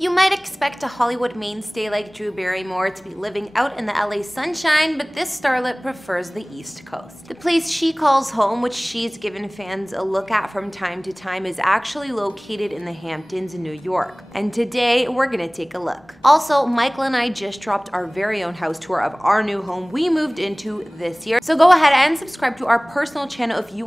You might expect a Hollywood mainstay like Drew Barrymore to be living out in the LA sunshine, but this starlet prefers the East Coast. The place she calls home, which she's given fans a look at from time to time, is actually located in the Hamptons in New York. And today, we're gonna take a look. Also, Michael and I just dropped our very own house tour of our new home we moved into this year. So go ahead and subscribe to our personal channel if you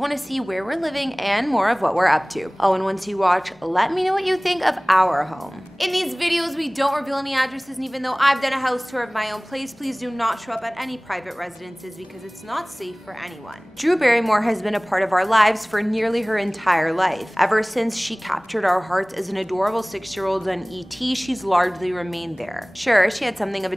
wanna see where we're living and more of what we're up to. Oh, and once you watch, let me know what you think of our home. In these videos, we don't reveal any addresses, and even though I've done a house tour of my own place, please do not show up at any private residences because it's not safe for anyone. Drew Barrymore has been a part of our lives for nearly her entire life. Ever since she captured our hearts as an adorable six-year-old on ET, she's largely remained there. Sure, she had something of a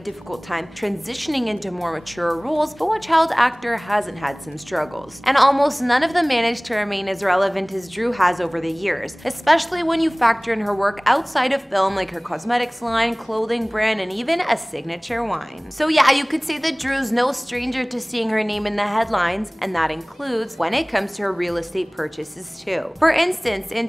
difficult time transitioning into more mature roles, but what child actor hasn't had some struggles? And almost none of them managed to remain as relevant as Drew has over the years, especially when you factor in her work outside of film like her cosmetics line, clothing brand, and even a signature wine. So yeah, you could say that Drew's no stranger to seeing her name in the headlines, and that includes when it comes to her real estate purchases too. For instance, in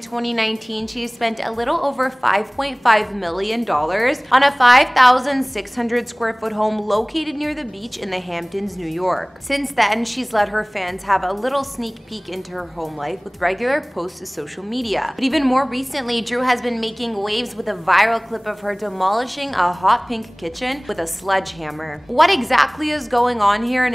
2019, she spent a little over $5.5 million on a 5,600 square foot home located near the beach in the Hamptons, New York. Since then, she's let her fans have a little sneak peek into her home life with regular posts to social media. But even more recently, Drew has been making waves with a viral clip clip of her demolishing a hot pink kitchen with a sledgehammer. What exactly is going on here and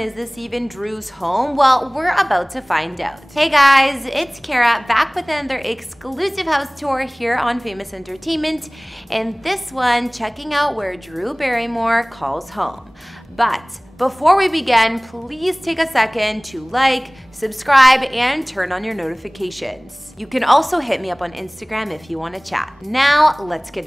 is this even Drew's home? Well, we're about to find out. Hey guys, it's Kara back with another exclusive house tour here on Famous Entertainment and this one checking out where Drew Barrymore calls home. But before we begin, please take a second to like, subscribe, and turn on your notifications. You can also hit me up on Instagram if you want to chat. Now, let's get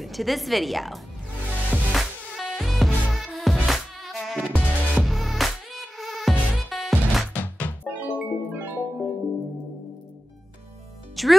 into this video.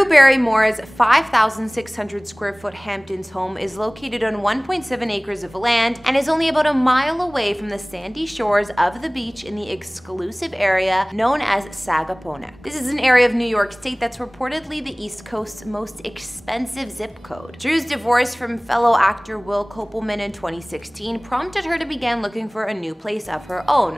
Drew Barrymore's 5,600 square foot Hamptons home is located on 1.7 acres of land and is only about a mile away from the sandy shores of the beach in the exclusive area known as Sagaponack. This is an area of New York State that's reportedly the East Coast's most expensive zip code. Drew's divorce from fellow actor Will Kopelman in 2016 prompted her to begin looking for a new place of her own,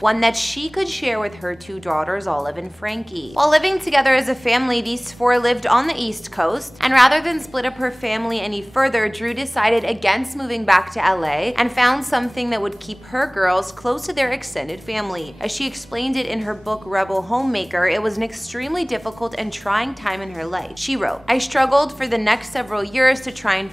one that she could share with her two daughters, Olive and Frankie. While living together as a family, these four lived lived on the East Coast, and rather than split up her family any further, Drew decided against moving back to LA and found something that would keep her girls close to their extended family. As she explained it in her book Rebel Homemaker, it was an extremely difficult and trying time in her life. She wrote, I struggled for the next several years to try and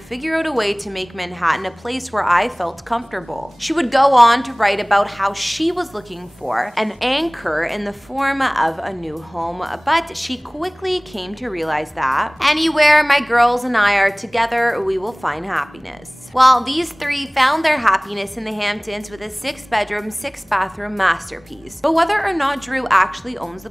figure out a way to make Manhattan a place where I felt comfortable. She would go on to write about how she was looking for an anchor in the form of a new home, but she quickly came to realize realize that. Anywhere my girls and I are together, we will find happiness. Well, these three found their happiness in the Hamptons with a six bedroom, six bathroom masterpiece. But whether or not Drew actually owns the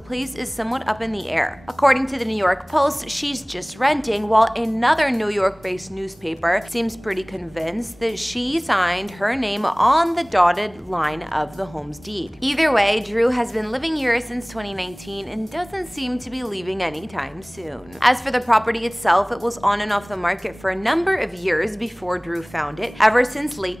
place is somewhat up in the air. According to the New York Post, she's just renting, while another New York based newspaper seems pretty convinced that she signed her name on the dotted line of the home's deed. Either way, Drew has been living here since 2019 and doesn't seem to be leaving anytime soon. As for the property itself, it was on and off the market for a number of years before Drew found it, ever since late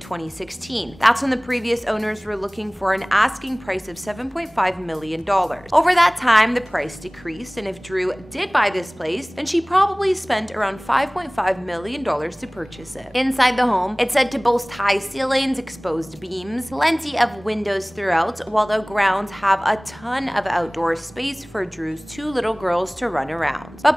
2016. That's when the previous owners were looking for an asking price of $7.5 million. Over that time, the price decreased, and if Drew did buy this place, then she probably spent around $5.5 million to purchase it. Inside the home, it's said to boast high ceilings, exposed beams, plenty of windows throughout, while the grounds have a ton of outdoor space for Drew's two little girls to run around. But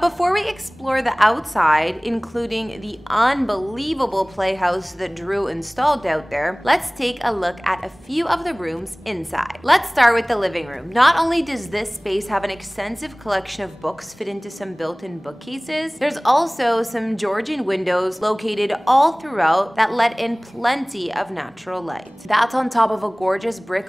before we explore the outside, including the unbelievable playhouse that Drew installed out there, let's take a look at a few of the rooms inside. Let's start with the living room. Not only does this space have an extensive collection of books fit into some built-in bookcases, there's also some Georgian windows located all throughout that let in plenty of natural light. That's on top of a gorgeous brick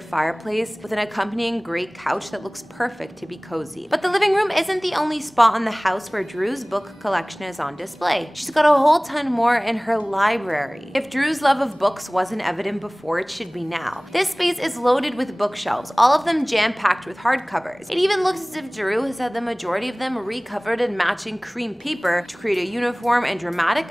fireplace with an accompanying great couch that looks perfect to be cozy. But the living room isn't the only spot on the house where Drew Drew's book collection is on display. She's got a whole ton more in her library. If Drew's love of books wasn't evident before, it should be now. This space is loaded with bookshelves, all of them jam-packed with hardcovers. It even looks as if Drew has had the majority of them recovered in matching cream paper to create a uniform and dramatic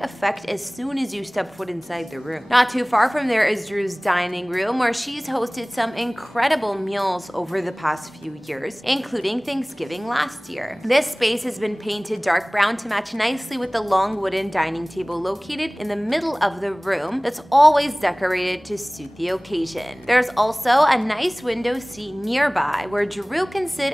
effect as soon as you step foot inside the room. Not too far from there is Drew's dining room where she's hosted some incredible meals over the past few years, including Thanksgiving last year. This space has been painted dark brown to match nicely with the long wooden dining table located in the middle of the room that's always decorated to suit the occasion. There's also a nice window seat nearby where Drew can sit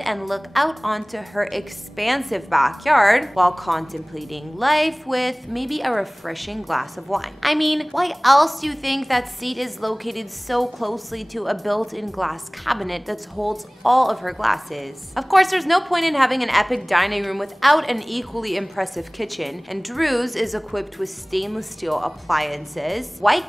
and look out onto her expansive backyard while contemplating life with maybe a refreshing glass of wine. I mean, why else do you think that seat is located so closely to a built-in glass cabinet that holds all of her glasses? Of course, there's no point in having an epic dining room without an equally impressive kitchen, and Drew's is equipped with stainless steel appliances, white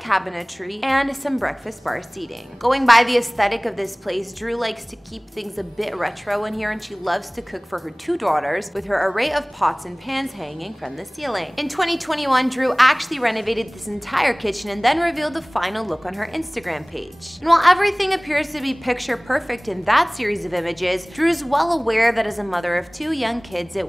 cabinetry, and some breakfast bar seating. Going by the aesthetic of this place, Drew likes to keep things a bit retro in here and she loves to cook for her two daughters with her array of pots and pans hanging from the ceiling. In 2021, Drew actually renovated this entire kitchen and then revealed the final look on her Instagram page. And while everything appears to be picture perfect in that series of images, Drew's well aware that as a mother of two young kids, it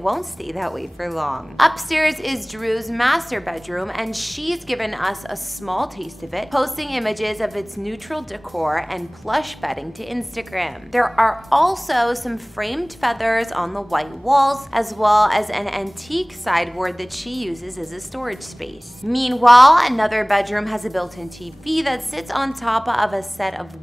won't stay that way for long. Upstairs is Drew's master bedroom and she's given us a small taste of it, posting images of its neutral decor and plush bedding to Instagram. There are also some framed feathers on the white walls, as well as an antique sideboard that she uses as a storage space. Meanwhile, another bedroom has a built-in TV that sits on top of a set of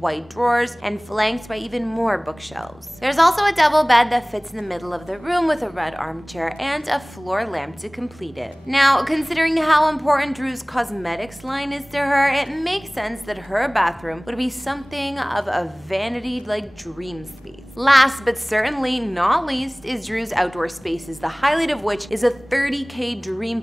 white drawers and flanked by even more bookshelves. There's also a double bed that fits in the middle of the room with a red armchair and a floor lamp to complete it. Now, considering how important Drew's cosmetics line is to her, it makes sense that her bathroom would be something of a vanity-like dream space. Last but certainly not least is Drew's outdoor spaces, the highlight of which is a 30k dream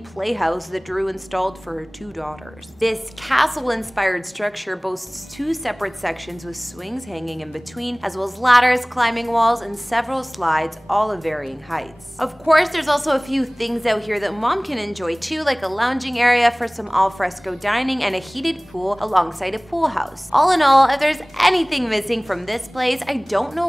playhouse that Drew installed for her two daughters. This castle-inspired structure boasts two separate sections with swings hanging in between, as well as ladders, climbing walls, and several slides, all of varying heights. Of course, there's also a few things out here that mom can enjoy too, like a lounging area for some alfresco dining and a heated pool alongside a pool house. All in all, if there's anything missing from this place, I don't know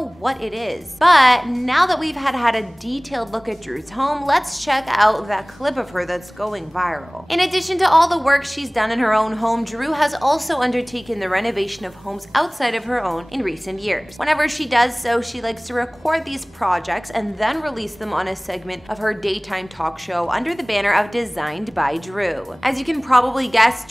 what it is. But now that we've had had a detailed look at Drew's home, let's check out that clip of her that's going viral. In addition to all the work she's done in her own home, Drew has also undertaken the renovation of homes outside of her own in recent years. Whenever she does so, she likes to record these projects and then release them on a segment of her daytime talk show under the banner of Designed by Drew. As you can probably guess,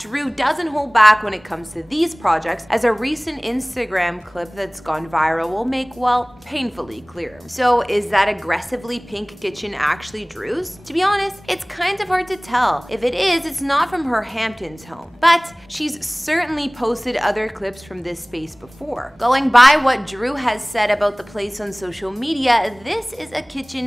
Drew doesn't hold back when it comes to these projects, as a recent Instagram clip that's gone viral will make, well, painfully clear. So is that aggressively pink kitchen actually Drew's? To be honest, it's kind of hard to tell. If it is, it's not from her Hamptons home. But she's certainly posted other clips from this space before. Going by what Drew has said about the place on social media, this is a kitchen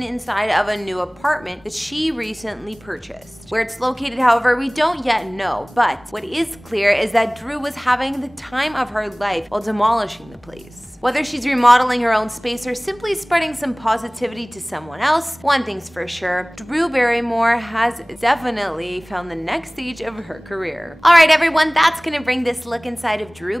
inside of a new apartment that she recently purchased. Where it's located, however, we don't yet know, but what is clear is that Drew was having the time of her life while demolishing the place. Whether she's remodeling her own space or simply spreading some positivity to someone else, one thing's for sure, Drew Barrymore has definitely found the next stage of her career. Alright everyone, that's gonna bring this look inside of Drew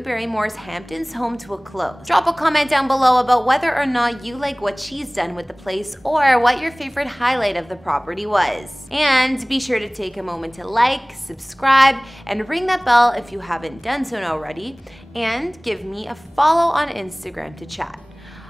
Barrymore's Hamptons home to a close. Drop a comment down below about whether or not you like what she's done with the place or what your favorite highlight of the property was. And be sure to take a moment to like, subscribe, and ring that bell if you haven't done so already, and give me a follow on Instagram to chat.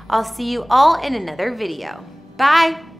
I'll see you all in another video. Bye!